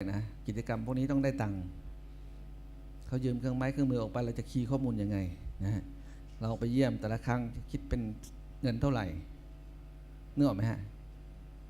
นะกิจกรรมพวกนี้ต้องได้ตังค์เขายืมเครื่องไม้เครื่องมือออกไปเราจะคีย์ข้อมูลยังไงนะฮะเราไปเยี่ยมแต่ละครั้งคิดเป็นเงินเท่าไหร่นึกออกไหมฮะ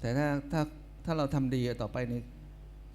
แต่ถ้าถ้าถ้าเราทำดีต่อไปนี่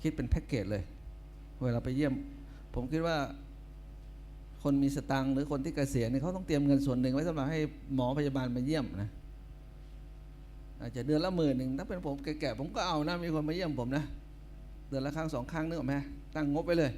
คิดเป็นแพ็กเกจเลย เวลาไปเยี่ยม ผมคิดว่า คนมีสตังค์หรือคนที่เกษียณเนี่ยเขาต้องเตรียมเงินส่วนหนึ่งไว้สำหรับให้หมอพยาบาลมาเยี่ยมนะอาจจะเดือนละหมื่นหนึ่งถ้าเป็นผมแก่ๆผมก็เอานะมีคนมาเยี่ยมผมนะ ดือนละครั้งสองครั้งนึกออกไหมตั้งงบไปเลย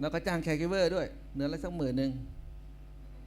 แล้วก็จ้างแคร์กิเวอร์ด้วยเดือนละสักหมื่นหนึ่ง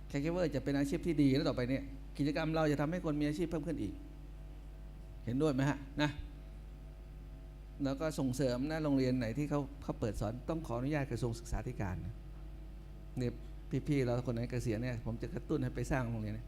แคร์กิเวอร์จะเป็นอาชีพที่ดีแล้วต่อไปเนี่ยกิจกรรมเราจะทำให้คนมีอาชีพเพิ่มขึ้นอีก เห็นด้วยไหมฮะนะแล้วก็ส่งเสริมนะโรงเรียนไหนที่เขาเขาเปิดสอนต้องขออนุญาตกระทรวงศึกษาธิการเนี่ยพี่ๆเราคนไหนเกษียณเนี่ยผมจะกระตุ้นให้ไปสร้างโรงเรียน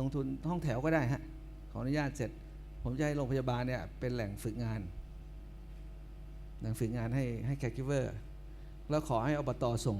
ลงทุนห้องแถวก็ได้ฮะขออนุญาตเสร็จ ผมจะให้โรงพยาบาลเนี่ยเป็นแหล่งฝึกงาน หนังฝึกงานให้ให้แคร์กิเวอร์แล้วขอให้อบตส่ง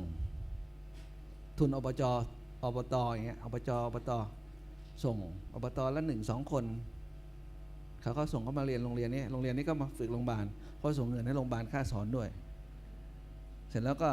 ทุนอบจอบตอย่างเงี้ยอบจอบตส่งอบตละหนึ่งสองคนเขาก็ส่งเขามาเรียนโรงเรียนนี้โรงเรียนนี้ก็มาฝึกโรงพยาบาลเพราส่งเงินให้โรงพยาบาลค่าสอนด้วย เสร็จแล้วก็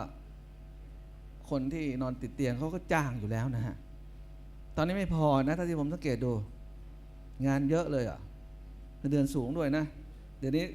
คนที่นอนติดเตียงเขาก็จ้างอยู่แล้วนะฮะตอนนี้ไม่พอนะถ้าที่ผมสังเกตดู งานเยอะเลยอะเงินเดือนสูงด้วยนะ เดี๋ยวนี้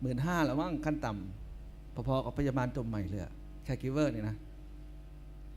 หมื่นห้าแล้วมั้งขั้นต่ำพอๆกับพยาบาลจบใหม่เลยแคร์กิเวอร์เนี่ยนะ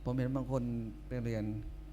ผมเห็นบางคนไปเรียน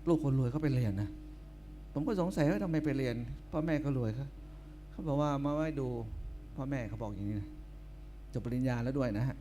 ลูกคนรวยเขาไปเรียนนะผมก็สงสัยว่าทำไมไปเรียนพ่อแม่ก็รวยเขาเขาบอกว่ามาไว้ดูพ่อแม่เขาบอกอย่างนี้นะจบปริญญาแล้วด้วยนะฮะ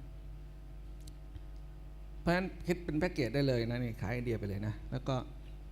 เพราะฉะนั้นคิดเป็นแพ็กเกจได้เลยนะนี่ขายไอเดียไปเลยนะ แล้วก็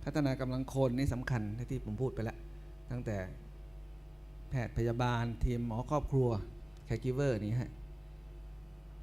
พัฒนากำลังคนนี่สำคัญที่ผมพูดไปแล้ว ตั้งแต่แพทย์พยาบาลทีมหมอครอบครัว ร์กิเวอร์นี่ฮะ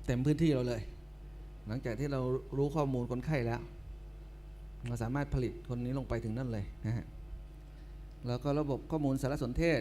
เต็มพื้นที่เราเลย หลังจากที่เรารู้ข้อมูลคนไข้แล้ว เราสามารถผลิตคนนี้ลงไปถึงนั่นเลยนะฮะแล้วก็ระบบข้อมูลสารสนเทศ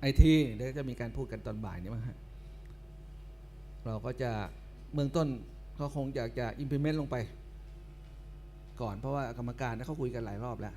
ไอทีเดี๋ยวจะมีการพูดกันตอนบ่ายนี้มั้งฮะเราก็จะเบื้องต้นก็คงอยากจะ implement ลงไป ก่อนเพราะว่ากรรมการเขาคุยกันหลายรอบแล้ว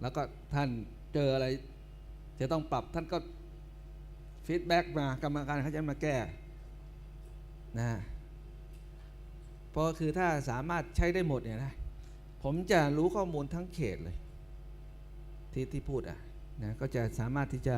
แล้วก็ท่านเจออะไรจะต้องปรับท่านก็ ฟีดแบ็กมากรรมการเขาจะมาแก้นะเพราะคือถ้าสามารถใช้ได้หมดเนี่ยนะผมจะรู้ข้อมูลทั้งเขตเลย ที่ที่พูดอะนะก็จะสามารถที่จะ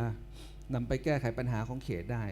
นำไปแก้ไขปัญหาของเขตได้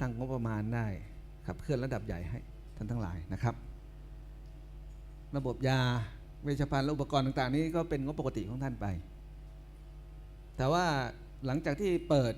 ตั้งงบประมาณได้ขับเคลื่อนระดับใหญ่ให้ท่านทั้งหลายนะครับ ระบบยาเวชภัณฑ์และอุปกรณ์ต่าง ๆ นี้ก็เป็นงบปกติของท่านไป แต่ว่าหลังจากที่เปิด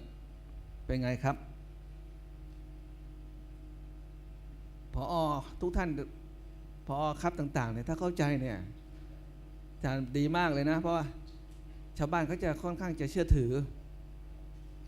เป็นไงครับพออทุกท่านพอครับต่างๆเนี่ยถ้าเข้าใจเนี่ยจะดีมากเลยนะ เพราะว่าชาวบ้านเขาจะค่อนข้างจะเชื่อถือ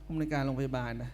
ผู้ในการโรงพยาบาลนะ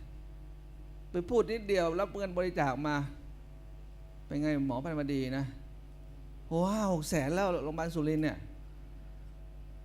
ไปพูดนิดเดียวรับเงินบริจาคมา เป็นไงหมอพันวดีนะว้าวแสนแล้วโรงพยาบาลสุรินเนี่ย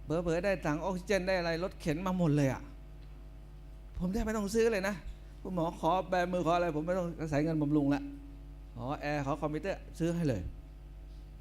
เผลอๆได้ถังออกซิเจนได้อะไรรถเข็นมาหมดเลยอะ่ะ ผมแทบไม่ต้องซื้อเลยนะคุณหมอขอแบมือขออะไร ผมไม่ต้องอาศัยเงินบำรุงละขอแอร์ขอคอมพิวเตอร์ซื้อให้เลย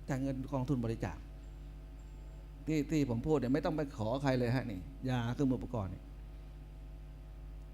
จากเงินกองทุนบริจาคที่ที่ผมพูดเนี่ยไม่ต้องไปขอใครเลยฮะนี่ยาเครื่องมืออุปกรณ์นี่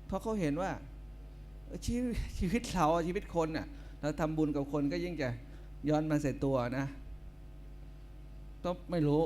เพราะเขาเห็นว่าชีวิตชีวิตเราชีวิตคนน่ะเราทำบุญกับคนก็ยิ่งจะย้อนมาใส่ตัวนะต้องไม่รู้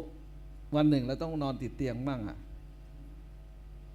วันหนึ่งเราต้องนอนติดเตียงบ้างอะ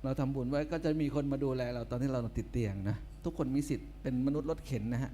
เราทำบุญไว้ก็จะมีคนมาดูแลเราตอนที่เราติดเตียงนะทุกคนมีสิทธิ์เป็นมนุษย์รถเข็นนะฮะ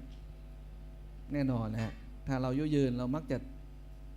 แน่นอนนะฮะถ้าเรายุยืนเรามักจะ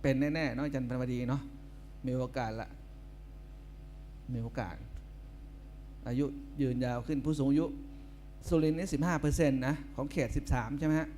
เป็นแน่ๆน้อยจันทร์พันวดีเนาะมีโอกาสละมีโอกาส อายุยืนยาวขึ้นผู้สูงอายุสุรินทร์นี่สิบห้าเปอร์เซ็นต์นะของเขตสิบสามใช่ไหมฮะ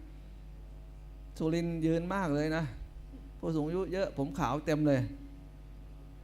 สุรินทร์ยืนมากเลยนะผู้สูงอายุเยอะผมขาวเต็มเลย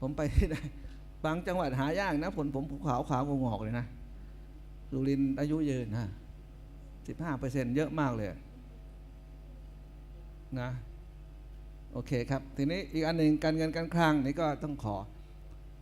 ผมไปที่ไหน บางจังหวัดหายากนะผลผมขาวขาวงอกเลยนะสุรินอายุยืนนะสิบห้าเปอร์เซ็นเยอะมากเลยนะโอเคครับ ทีนี้อีกอันหนึ่งการเงินการคลังนี่ก็ต้องขอ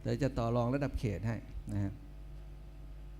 เดี๋ยวจะต่อรองระดับเขตให้นะฮะ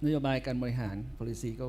นโยบายการบริหาร policy ก็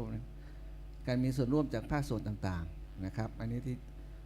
การมีส่วนร่วมจากภาคส่วนต่างๆนะครับ อันนี้ที่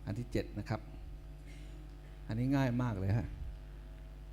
อันที่เจ็ดนะครับ อันนี้ง่ายมากเลยฮะ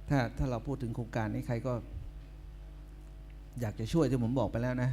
ถ้าถ้าเราพูดถึงโครงการนี้ใครก็ อยากจะช่วยที่ผมบอกไปแล้วนะ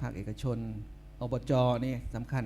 ภาคเอกชนอบจนี่สำคัญ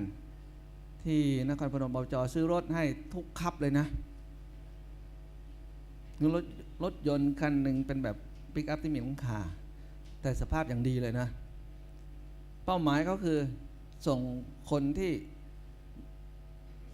ที่นครพนมอบจซื้อรถให้ทุกคับเลยนะรถรถยนต์คันหนึ่งเป็นแบบปิกอัพที่มีหลังคาแต่สภาพอย่างดีเลยนะ เป้าหมายเขาคือส่งคนที่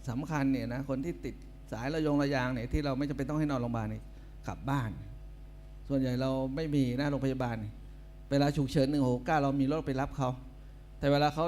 สำคัญเนี่ยนะ คนที่ติด สายระยงระยางเนี่ยที่เราไม่จำเป็นต้องให้นอนโรงพยาบาลนี่กลับบ้าน ส่วนใหญ่เราไม่มีหนะโรงพยาบาลนี่เวลาฉุกเฉินหนึ่งหกเก้าเรามีรถไปรับเขา แต่เวลาเขา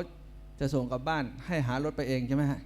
จะส่งกลับบ้านให้หารถไปเองใช่ไหมฮะ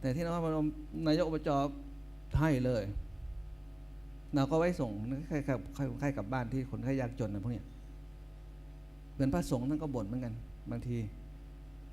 แต่ที่นครพนมนายกอบจให้เลยเราก็ไว้ส่งใครกับใครกลับบ้านที่คนไข้ยากจนนะพวกเนี้ยเหมือนพระสงฆ์ท่านก็บ่นเหมือนกัน บางที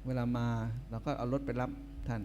เวลามาเราก็เอารถไปรับท่าน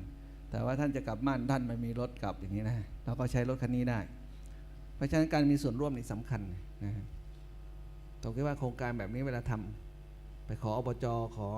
แต่ว่าท่านจะกลับบ้านท่านไม่มีรถกลับอย่างนี้นะเราก็ใช้รถคันนี้ได้ เพราะฉะนั้นการมีส่วนร่วมนี่สำคัญนะฮะผมคิดว่าโครงการแบบนี้เวลาทำไปขออบจขอ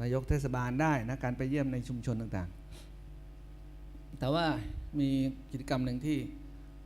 นายกเทศบาลได้นะการไปเยี่ยมในชุมชนต่างๆ แต่ว่ามีกิจกรรมหนึ่งที่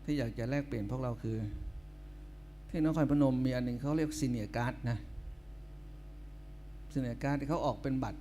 ที่อยากจะแลกเปลี่ยนพวกเราคือ ที่นครพนมมีอันหนึ่งเขาเรียกซีเนียการ์ดนะซีเนียการ์ดที่เขาออกเป็นบัตร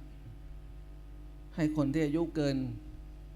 ให้คนที่อายุเกิน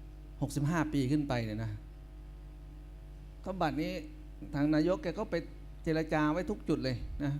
65 ปีขึ้นไปเนี่ยนะก็บัตรนี้ทางนายกแกก็ไปเจรจาไว้ทุกจุดเลยนะ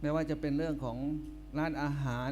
ไม่ว่าจะเป็นเรื่องของร้านอาหาร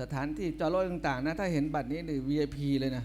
สถานที่จอดรถต่างๆนะถ้าเห็นบัตรนี้นี่ VIP เลยนะ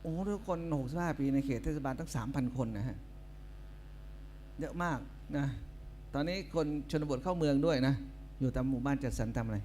โอ้โหทุกคน 65 ปีในเขตเทศบาลตั้ง 3,000 คนนะฮะ เยอะมากนะ ตอนนี้คนชนบทเข้าเมืองด้วยนะ อยู่ตามหมู่บ้านจัดสรรทำอะไร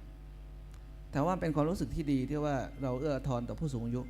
แต่ว่าเป็นความรู้สึกที่ดีที่ว่าเราเอื้อทอนต่อผู้สูงอายุ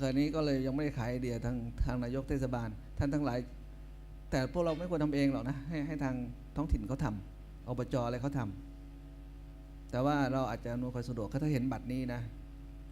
คราวนี้ก็เลยยังไม่ได้ขายไอเดียทางทางนายกเทศบาล ท่านทั้งหลาย แต่พวกเราไม่ควรทำเองหรอกนะให้ให้ทางท้องถิ่นเขาทำอบจอะไรเขาทำแต่ว่าเราอาจจะนวยความสะดวกถ้าเห็นบัตรนี้นะ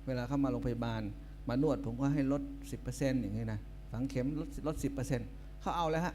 เวลาเข้ามาโรงพยาบาล มานวดผมก็ให้ลด 10%อย่างนี้นะฝังเข็มลดลด10%เขาเอาแล้วฮะ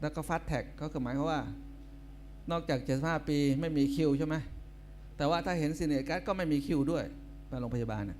แล้วก็ฟาสแท็กก็หมายความว่า นอกจาก75ปีไม่มีคิวใช่ไหม แต่ว่าถ้าเห็นซีเนียร์การ์ดก็ไม่มีคิวด้วยไปโรงพยาบาลน่ะ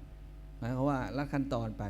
หมายความว่าลัดขั้นตอนไป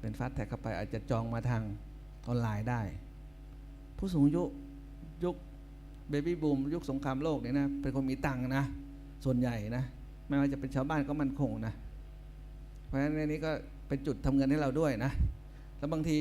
เป็นฟาสแท็กเข้าไปอาจจะจองมาทางออนไลน์ได้ ผู้สูงอายุยุคเบบี้บูมยุคสงครามโลกเนี่ยนะ เป็นคนมีตังค์นะ ส่วนใหญ่นะ ไม่ว่าจะเป็นชาวบ้านก็มั่นคงนะ เพราะฉะนั้นในนี้ก็เป็นจุดทำเงินให้เราด้วยนะ แล้วบางที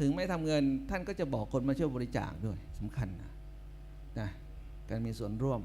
ถึงไม่ทำเงินท่านก็จะบอกคนมาช่วยบริจาคด้วยสำคัญนะนะ การมีส่วนร่วม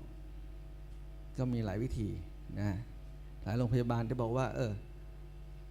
ก็มีหลายวิธีนะหลายโรงพยาบาลที่บอกว่า เออ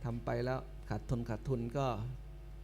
ทำไปแล้วขาดทุนขาดทุนก็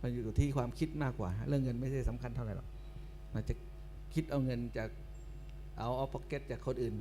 มันอยู่ที่ความคิดมากกว่า เรื่องเงินไม่ใช่สำคัญเท่าไหร่หรอกมันจะคิดเอาเงินจากเอาเอาพ็อกเก็ตจากคนอื่น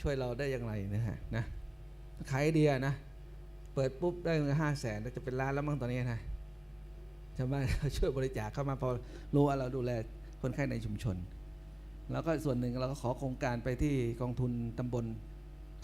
ช่วยเราได้อย่างไรนะฮะนะขายไอเดียนะ เปิดปุ๊บได้เงินห้าแสนจะเป็นล้านแล้วมั้งตอนนี้นะชาวบ้านเขาช่วยบริจาคเข้ามาพอรู้ว่าเราดูแลคนไข้ในชุมชน แล้วก็ส่วนหนึ่งเราก็ขอโครงการไปที่กองทุนตำบล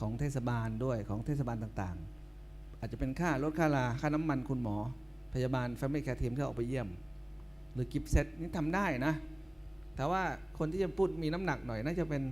ของเทศบาลด้วยของเทศบาลต่างๆ อาจจะเป็นค่ารถค่าลาค่าน้ำมันคุณหมอ พยาบาล Family Care Team ที่ออกไปเยี่ยม หรือกิฟต์เซตนี่ทำได้นะ แต่ว่าคนที่จะพูดมีน้ำหนักหน่อย น่าจะเป็น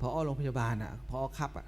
พอโรงพยาบาลอะพอคับอะ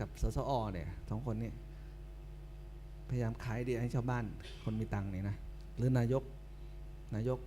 กับสสอเนี่ยสองคนนี้พยายามขายดีให้ชาวบ้านคนมีตังค์นี่นะหรือนายกนายก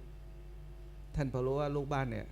ท่านพอรู้ว่าลูกบ้านเนี่ย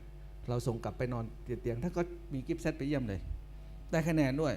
เราส่งกลับไปนอนติดเตียงท่านก็มีกิฟต์เซตไปเยี่ยมเลย ได้คะแนนด้วย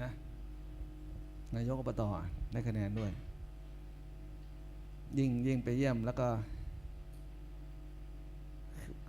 นะนายกอบตได้คะแนนด้วย ยิ่งยิ่งไปเยี่ยมแล้วก็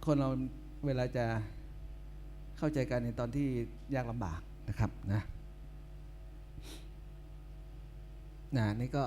คนเราเวลาจะเข้าใจกันในตอนที่ยากลำบากนะครับนะนะนี่ก็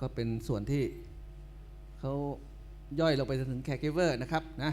ก็เป็นส่วนที่เขาย่อยลงไปจนถึงแค r เกเวอร์นะครับนะ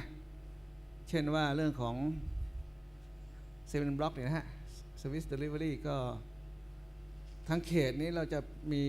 เช่นว่าเรื่องของเซเว่นบล็อกเนี่ยนะฮะสวิสเดลิเวอรี่ก็ทั้งเขตนี้เราจะมี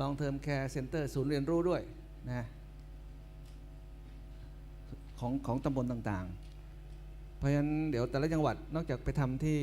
long term care center ศูนย์เรียนรู้ด้วยนะของของตำบลต่างๆ เพราะฉะนั้นเดี๋ยวแต่ละจังหวัดนอกจากไปทำที่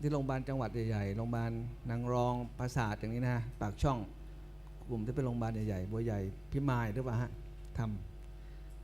ที่โรงพยาบาลจังหวัดใหญ่ๆ โรงพยาบาลนางรองปราสาทอย่างนี้นะปากช่องกลุ่มที่เป็นโรงพยาบาลใหญ่ๆ บัวใหญ่พิมายหรือเปล่าฮะทำ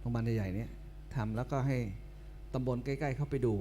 รงพยาบาลใหญ่ๆเนี้ยทำแล้วก็ให้ตำบลใกล้ๆเข้าไปดู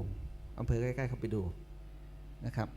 อำเภอใกล้ๆเข้าไปดูนะครับ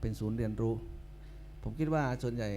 เป็นศูนย์เรียนรู้ ผมคิดว่าส่วนใหญ่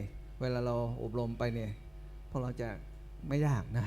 เวลาเราอบรมไปเนี่ยพวกเราจะไม่ยากนะ